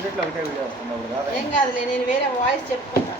ఒకటే వీడియో వస్తుంది ఏం కాదులే నేను వేరే వాయిస్ చెప్పుకుంటా.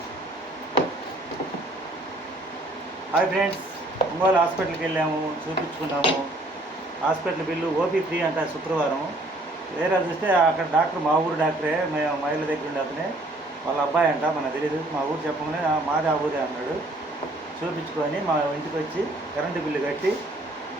హాయ్ ఫ్రెండ్స్ ఒంగోలు హాస్పిటల్కి వెళ్ళాము చూపించుకున్నాము. హాస్పిటల్ బిల్లు ఓపీ ఫ్రీ అంట శుక్రవారం. వేరే చూస్తే అక్కడ డాక్టర్ మా ఊరు డాక్టరే మేము మహిళ దగ్గర ఉండే అతనే. వాళ్ళ అబ్బాయి అంట మనకు తెలియదు మా ఊరు చెప్పగానే "ఆ, మాది ఆ ఊరే అన్నాడు. చూపించుకొని మా ఇంటికి వచ్చి కరెంటు బిల్లు కట్టి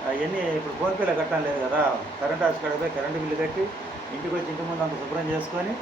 అవన్నీ ఇప్పుడు ఫోన్పేలో కట్టడం లేదు కదా కరెంట్ హాస్పిటల్ పోయి కరెంటు బిల్లు కట్టి ఇంటికి వచ్చి ఇంటి ముందు అంత శుభ్రం చేసుకొని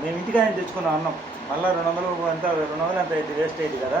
మేము ఇంటికాయని తెచ్చుకున్నాం అన్నం. మళ్ళీ రెండు వందలు అంత రెండు వందలు అంత అయింది వేస్ట్ అయ్యింది కదా.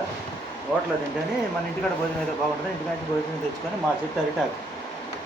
హోటల్లో తింటేని మన ఇంటికాడ భోజనం అయితే బాగుంటుంది. ఇంటికాడ నుంచి భోజనం తెచ్చుకొని మా చెట్టు అరిటాక్.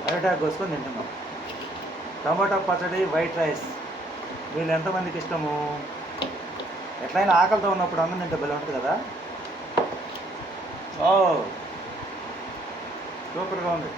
అరిటాక్ కోసుకొని తింటున్నాం. టమాటా పచ్చడి వైట్ రైస్. వీళ్ళు ఎంతమందికి ఇష్టము? ఎట్లయినా ఆకలితో ఉన్నప్పుడు అన్నం తింటే బలం ఉంటుంది కదా. ఓ సూపర్గా ఉంది.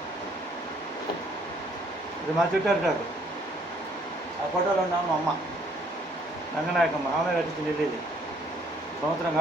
ఇది మా చుట్టూ అరిటాకు. ఆ ఫోటోలో ఉన్నాము మా అమ్మ. రంగనాయకమ్మ ఆమె కట్టించింది ఇల్లు ఇది సంవత్సరం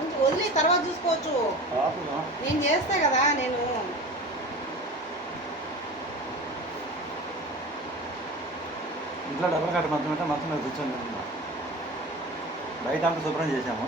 ఉంచు, వదిలే తర్వాత చూసుకోవచ్చు. నేను చేస్తా కదా నేను. ఇంట్లో డబ్బులు కట్ట మంచం అంటే మంచం మీద కూర్చొని. బయట అంతా శుభ్రం చేశాము.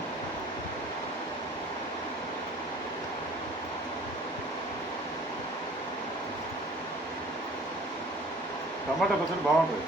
టమాటా పచ్చడి బాగుంటుంది.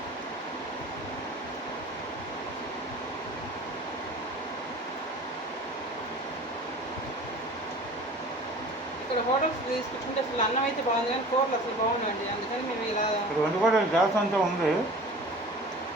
ఇక్కడ హోటల్స్ తీసుకుంటుంటే అసలు అన్నం అయితే బాగుంది కానీ కూరలు అసలు బాగున్నాయండి అందుకని మేము ఇలా ఇక్కడ వండుకోవడం గ్యాస్ అంతా ఉంది.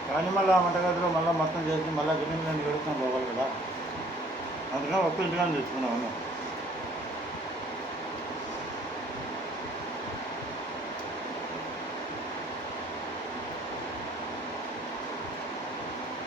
కానీ మళ్ళీ వంటగదిలో మళ్ళీ మొత్తం చేసి మళ్ళీ గిన్నెలు గడుపుతాం పోవాలి కదా అందుకని ఒక్క ఇంటిగా తెచ్చుకున్నాం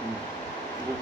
ఇది.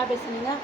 ఆపేసింది ఇంకా.